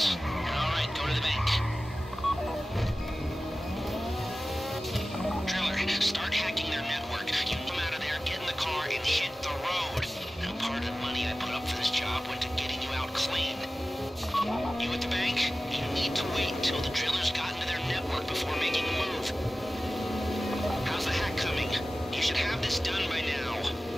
Peace.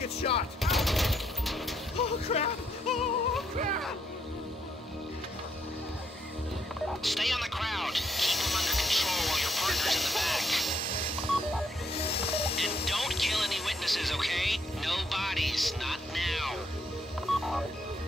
Get shot. Oh, crap. Oh, crap. Stay on the crowd. Keep them under control while your partner's in the back. And don't kill any witnesses, okay? No bodies, not now.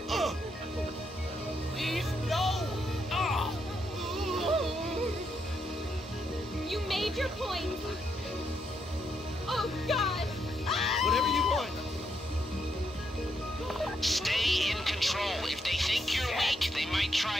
Ugh. Please, no. Ah. You made your point.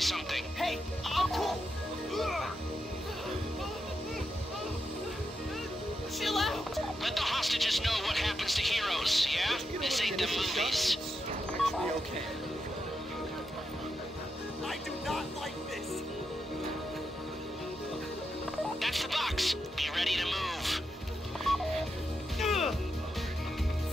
Something. Hey, I'm cool. Chill out. Let the hostages know what happens to heroes, yeah? This ain't the movies. Actually, okay. I do not like this. That's the box. Be ready to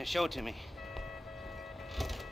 Yeah, show it to me.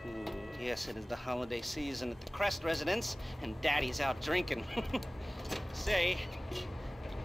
Ooh, yes, it is the holiday season at the Crest residence, and Daddy's out drinking. Say,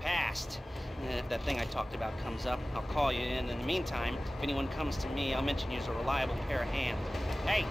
passed. Eh, and If that thing I talked about comes up, I'll call you in. In the meantime, if anyone comes to me, I'll mention you as a reliable pair of hands. Hey,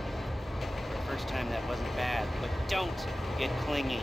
for the first time that wasn't bad, but don't get clingy.